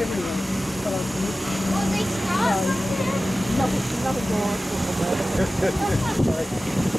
Oh, they stop. Nothing, nothing more.